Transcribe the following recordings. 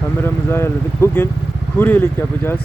Kameramızı ayarladık. Bugün kuryelik yapacağız.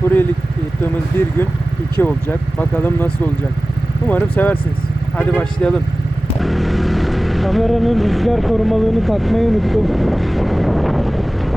Kuryelik yaptığımız bir gün iki olacak. Bakalım nasıl olacak. Umarım seversiniz. Hadi başlayalım. Kameranın rüzgar korumalığını takmayı unuttum.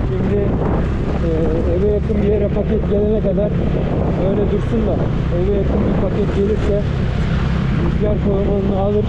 Şimdi e, eve yakın bir yere paket gelene kadar öyle dursun da eve yakın bir paket gelirse rüzgar korumalığını alır.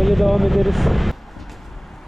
Öyle devam ederiz.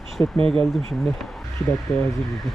İşletmeye geldim şimdi. 2 dakikaya hazır dedi.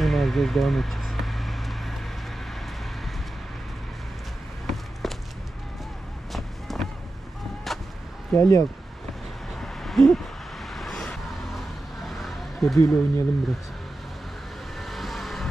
Onu alacağız devam edeceğiz. Gel yav. Kedüyle oynayalım biraz.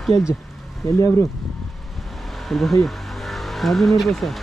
Gel can. Gel yavrum. Gel bakayım. Ne yapıyorsun orada sen?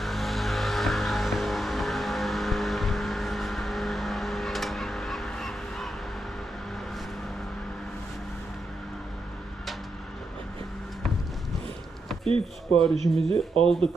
İlk siparişimizi aldık.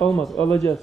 Almaz, alacağız.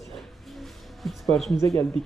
İlk siparişimize geldik.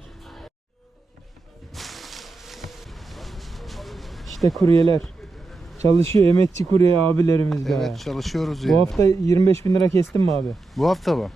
İşte kuryeler. Çalışıyor emekçi kurye abilerimiz de. Evet çalışıyoruz Bu yani. hafta 25 bin lira kestin mi abi? Bu hafta mı?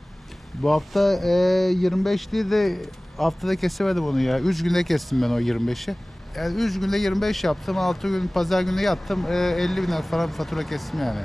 Bu hafta e, 25 değil de haftada kesemedim onu ya. 3 günde kestim ben o 25'i. Yani 3 günde 25 yaptım. 6 gün pazar günü yattım. E, 50 bin lira falan fatura kestim yani.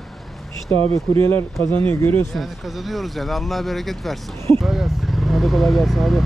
İşte abi kuryeler kazanıyor görüyorsunuz. Yani kazanıyoruz yani. Allah bereket versin. Kolay gelsin. Hadi kolay gelsin abi.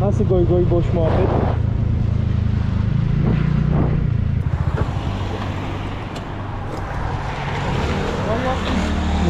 Nasıl goy goy boş muhabbet?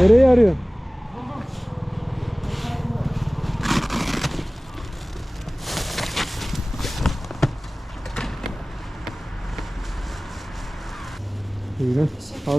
Nereye arıyorsun?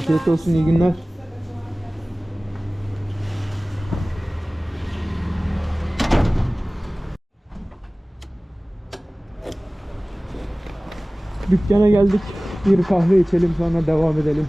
Afiyet olsun, iyi günler. Dükkana geldik. Bir kahve içelim sonra devam edelim.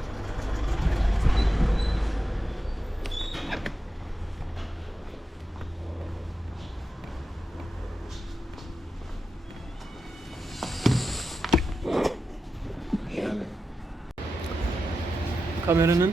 Kameranın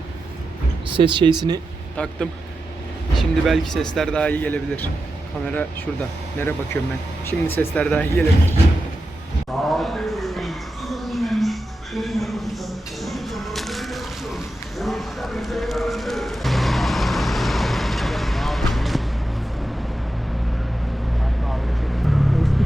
ses şeysini taktım. Şimdi belki sesler daha iyi gelebilir. Kamera şurada. Nereye bakıyorum ben? Şimdi sesler daha iyi gelebilir.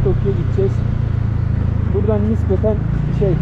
Tokyo'ya gideceğiz. Buradan nispeten şey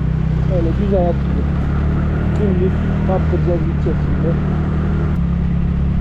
öyle düz ayak gibi. Dümdüz kaptıracağız gideceğiz şimdi.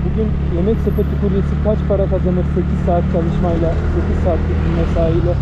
Bugün yemek sepeti kuryesi kaç para kazanır 8 saat çalışmayla, 8 saatlik bir mesaiyle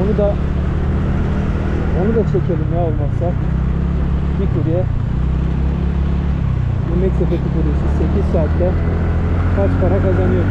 onu da onu da çekelim ya olmazsa. Bir kurye yemek sepeti kuryesi 8 saatte kaç para kazanıyor?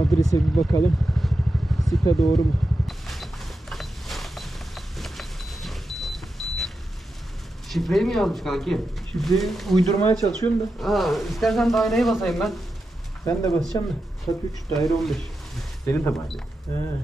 Adrese bir bakalım. Site doğru mu? Şifreyi mi yazmış kanki? Şifreyi uydurmaya çalışıyorum da. Ha, istersen daireye basayım ben. Ben de basacağım da. Kat 3, daire 15. Senin tabi aynı. He.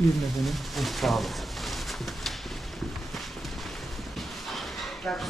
Efendim. Sağ olasın.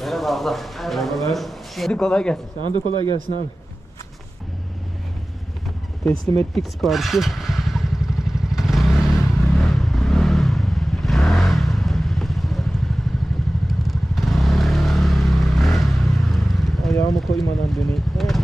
Merhaba abla. Merhabalar. Hadi kolay gelsin. Sana da kolay gelsin abi. Teslim ettik siparişi. Ayağımı koymadan döneyim. Evet.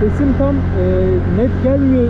Sesim tam e, net gelmiyor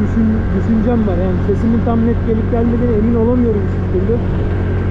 düşün, düşüncem var. Yani sesimin tam net gelip gelmediğine emin olamıyorum hiçbir türlü.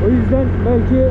O yüzden belki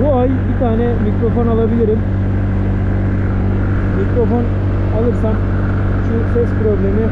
bu ay bir tane mikrofon alabilirim. Mikrofon alırsam şu ses problemi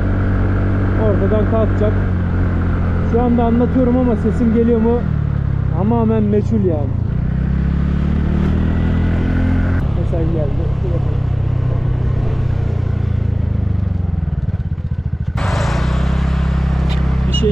ortadan kalkacak. Şu anda anlatıyorum ama sesim geliyor mu? Tamamen meçhul yani. Mesaj geldi.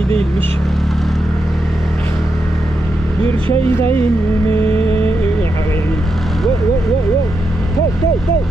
Değilmiş. Bir şey değil mi? Ve ve ve ve. Hey hey hey.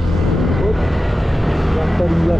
Hop. Yaklarımlar.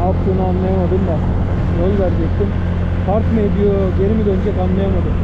Yaptığını anlayamadım da yol verecektim. Park mı ediyor, geri mi dönecek anlayamadım.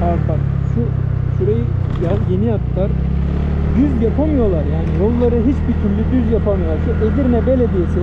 Ha bak şu şurayı yeni yaptılar. Düz yapamıyorlar yani yolları hiçbir türlü düz yapamıyorlar. Şu Edirne Belediyesi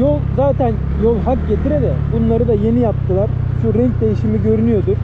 yol zaten yol hak getire de bunları da yeni yaptılar. Şu renk değişimi görünüyordur.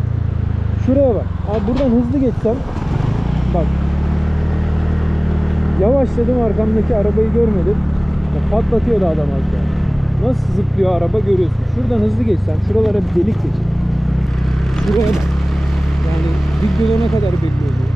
Şuraya bak. Abi buradan hızlı geçsem bak Yavaşladım arkamdaki arabayı görmedim. Patlatıyordu adam az daha. Nasıl zıplıyor araba görüyorsun. Şuradan hızlı geçsem şuralara bir delik geç. Şuraya bak. Yani videoda ne kadar belli oluyor.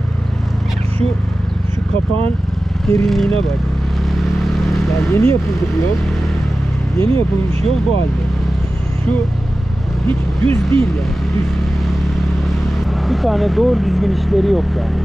Şu şu kapağın derinliğine bak. Ya yeni yapıldı bu yol. Yeni yapılmış yol bu halde. Şu hiç düz değil yani. Düz. Bir tane doğru düzgün işleri yok yani.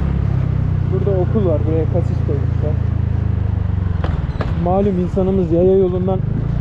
Burada okul var. Buraya kasis koymuşlar. Malum insanımız yaya yolundan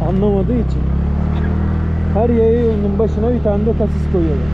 anlamadığı için her yaya yolunun başına bir tane de kasis koyuyorlar.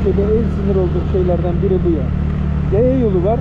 Ülkede en sinir olduğum şeylerden biri bu ya. Yaya yolu var.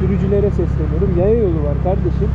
Sürücülere sesleniyorum. Yaya yolu var kardeşim.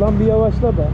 Lan bir yavaşla be.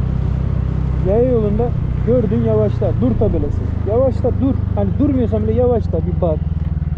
Yaya yolunda gördün yavaşla. Dur tabelası. Yavaşla dur. Hani durmuyorsan bile yavaşla bir bak.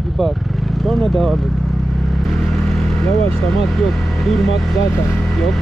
Bir bak. Sonra devam et. Yavaşlamak yok. Durmak zaten yok.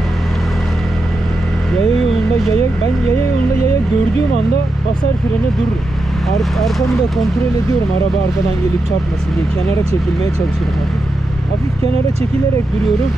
Yaya yolunda yaya ben yaya yolunda yaya gördüğüm anda basar frene dururum. Ar- arkamı da kontrol ediyorum araba arkadan gelip çarpmasın diye. Kenara çekilmeye çalışırım hafif. Hafif kenara çekilerek duruyorum.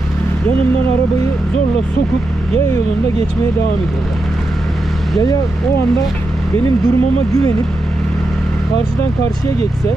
Yanımdan arabayı zorla sokup yaya yolunda geçmeye devam ediyorlar. Yaya o anda benim durmama güvenip karşıdan karşıya geçse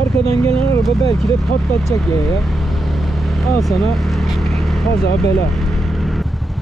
arkadan gelen araba belki de patlatacak yayaya. Al sana kaza bela.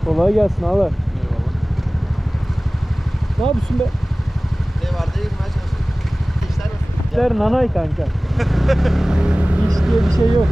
Kolay gelsin abi. Ne yapıyorsun be? Ne vardı yırmaya çalışıyorum. İşler nasıl? İşler nanay kanka. İş diye bir şey yok.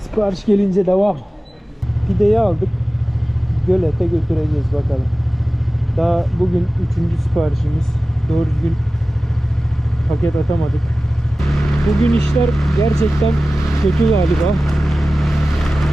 Sipariş gelince devam. Pideyi aldık. Gölete götüreceğiz bakalım. Daha bugün üçüncü siparişimiz. Doğru düzgün paket atamadık. Bugün işler gerçekten kötü galiba.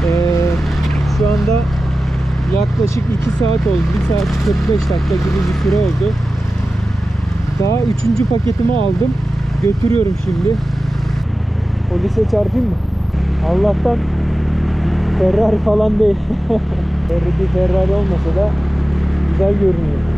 Ee, şu anda yaklaşık 2 saat oldu. 1 saat 45 dakika gibi bir süre oldu. Daha üçüncü paketimi aldım. Götürüyorum şimdi. Polise çarpayım mı? Allah'tan Ferrari falan değil. Ferrari Ferrari olmasa da güzel görünüyor.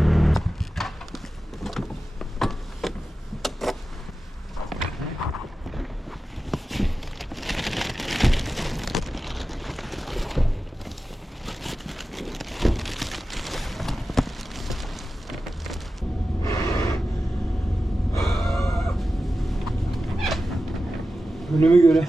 Önüme göre.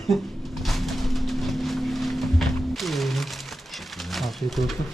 Afiyet olsun.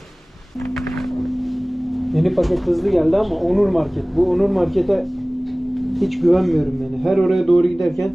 Yeni paket hızlı geldi ama Onur Market. Bu Onur Market'e hiç güvenmiyorum yani. Her oraya doğru giderken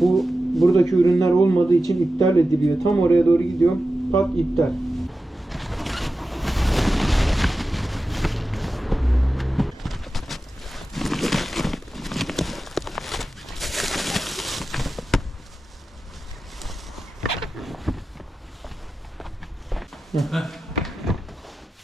bu buradaki ürünler olmadığı için iptal ediliyor. Tam oraya doğru gidiyorum. Pat iptal.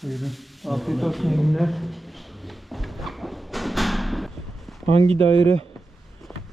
Buyurun. Afiyet olsun iyi günler. Hangi daire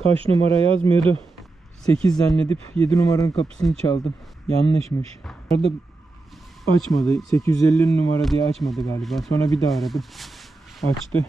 kaç numara yazmıyordu. 8 zannedip 7 numaranın kapısını çaldım. Yanlışmış. Arada açmadı. 850 numara diye açmadı galiba. Sonra bir daha aradım. Açtı.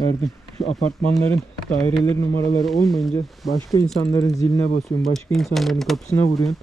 Verdim. Şu apartmanların daireleri numaraları olmayınca başka insanların ziline basıyorsun. Başka insanların kapısına vuruyorsun.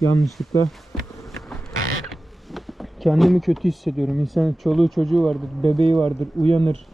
Yanlışlıkla kendimi kötü hissediyorum. İnsanın çoluğu çocuğu vardır, bebeği vardır, uyanır.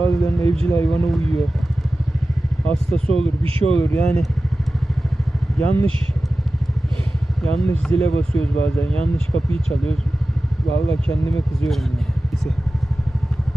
Bazılarının evcil hayvanı uyuyor. Hastası olur, bir şey olur yani. yanlış yanlış zile basıyoruz bazen. Yanlış kapıyı çalıyoruz. Vallahi kendime kızıyorum ya. Neyse.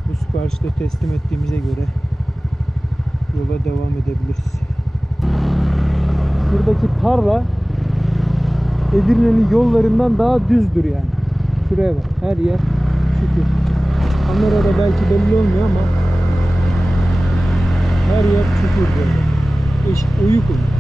Bu siparişi de teslim ettiğimize göre yola devam edebiliriz. Şuradaki tarla Edirne'nin yollarından daha düzdür yani. Şuraya bak. Her yer şükür. Kamerada belki belli olmuyor ama her yer çukur böyle. Eş, uyuk uyuk.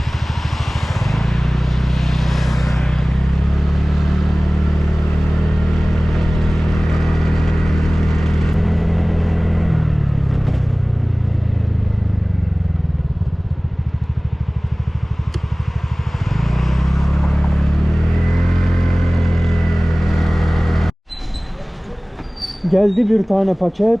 Geldi bir tane paket.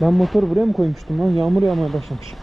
Ben motoru buraya mı koymuştum lan? Yağmur yağmaya başlamış.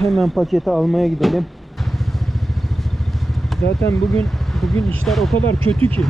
Hemen paketi almaya gidelim. Zaten bugün bugün işler o kadar kötü ki.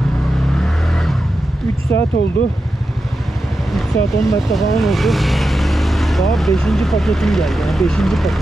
3 saat oldu. 3 saat 10 dakika falan oldu. Daha 5. paketim geldi. Yani 5. paket.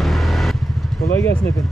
Kolay gelsin efendim.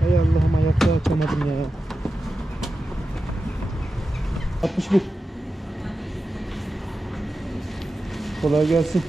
Hay Allah'ım ayakta açamadım ya. 61. Kolay gelsin.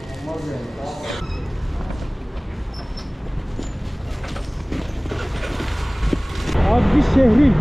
Abi bir şehrin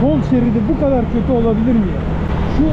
sol şeridi bu kadar kötü olabilir mi ya? Şu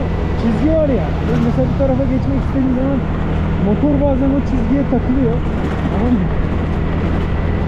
çizgi var ya, ben mesela bir tarafa geçmek istediğim zaman motor bazen o çizgiye takılıyor. Tamam mı?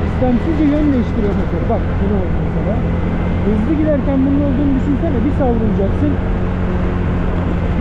İstemsizce yön değiştiriyor motor. Bak bunu mesela. Hızlı giderken bunun olduğunu düşünsene bir savrulacaksın.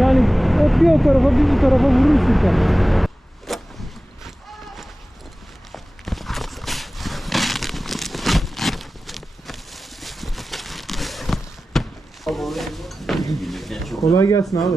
Yani o bir o tarafa bir bu tarafa vurursun sen. Kolay gelsin abi.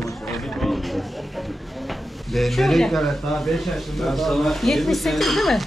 Kadar? Daha 5 yaşında. 78 değil mi?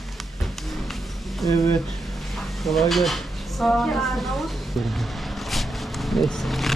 Evet. Kolay gelsin. Sağ ol. Neyse.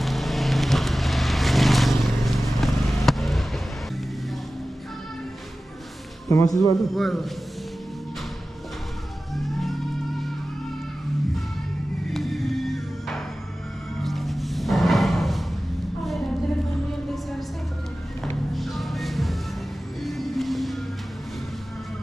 Temassız vardı mı? Var var.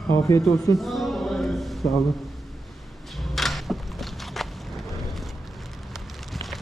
Afiyet olsun. Sağ olun.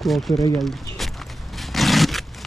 Kuaföre geldik.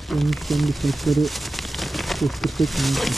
Dönmüşken bir saçları kestirsek mi?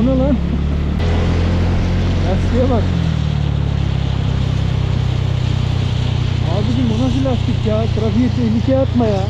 O ne lan? Lastiğe bak. Abicim bu nasıl Trafiğe tehlikeye atma ya.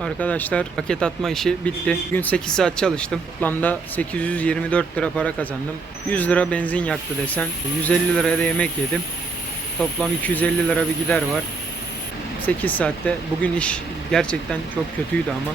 Arkadaşlar paket atma işi bitti. Bugün 8 saat çalıştım. Toplamda 824 lira para kazandım. 100 lira benzin yaktı desen. 150 liraya da yemek yedim. Toplam 250 lira bir gider var. 8 saatte bugün iş gerçekten çok kötüydü ama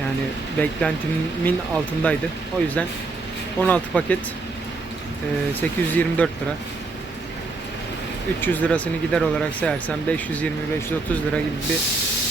yani beklentimin altındaydı. O yüzden 16 paket e, 824 lira 300 lirasını gider olarak sayarsam 520-530 lira gibi bir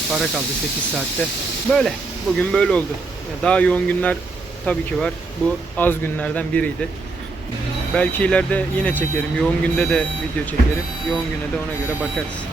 para kaldı 8 saatte. Böyle. Bugün böyle oldu. Daha yoğun günler tabii ki var. Bu az günlerden biriydi. Belki ileride yine çekerim. Yoğun günde de video çekerim. Yoğun güne de ona göre bakarız.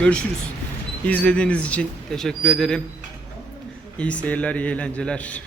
Görüşürüz. İzlediğiniz için teşekkür ederim. İyi seyirler, iyi eğlenceler.